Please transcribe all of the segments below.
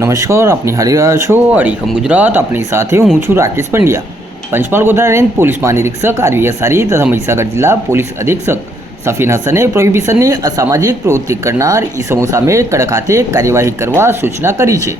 નમસ્કાર, આપની હારી રહ્યા છો અડીખમ ગુજરાત. આપની સાથે હું છું રાકેશ પંડ્યા. પંચમહાલ ગોધરા રેન્જ પોલીસ મહાનિરીક્ષક આરવી અસારી તથા મહીસાગર જિલ્લા પોલીસ અધિક્ષક સફીન હસને પ્રોહિબિશનની અસામાજિક પ્રવૃત્તિ કરનાર ઈસમો સામે કડક હાથે કાર્યવાહી કરવા સૂચના કરી છે.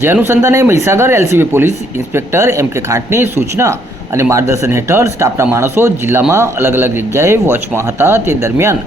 જે અનુસંધાને Mahisagar LCB police inspector M K ખાંટની સૂચના અને માર્ગદર્શન હેઠળ સ્ટાફના માણસો જિલ્લામાં અલગ અલગ જગ્યાએ વોચમાં હતા તે દરમિયાન.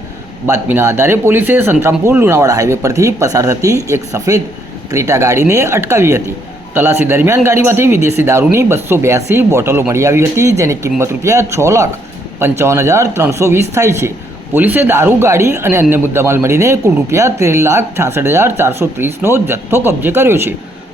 બાતમીના આધારે પોલીસે સંતરામપુર, લુણાવાડા હાઈવે પરથી પસાર થતી એક સફેદ ક્રેટા ગાડીને અટકાવી હતી. તલાશી દરમિયાન ગાડીમાંથી વિદેશી દારૂની બસો બ્યાસી બોટલો મળી આવી હતી, જેની કિંમત રૂપિયા છ લાખ પંચાવન હજાર ત્રણસો વીસ થાય છે. પોલીસે દારૂ, ગાડી અને અન્ય મુદ્દામાલ મળીને કુલ રૂપિયા ત્રેર લાખ છાસઠ હજાર ચારસો ત્રીસનો જથ્થો કબજે કર્યો છે.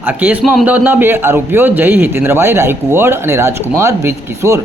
આ કેસમાં અમદાવાદના બે આરોપીઓ જય હિતેન્દ્રભાઈ રાયકુવડ અને રાજકુમાર બ્રિજ કિશોર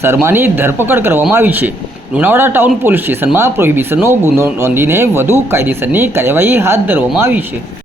શર્માની ધરપકડ કરવામાં આવી છે. લુણાવાડા ટાઉન પોલીસ સ્ટેશનમાં પ્રોહિબિશનનો ગુનો નોંધીને વધુ કાયદેસરની કાર્યવાહી હાથ ધરવામાં આવી છે.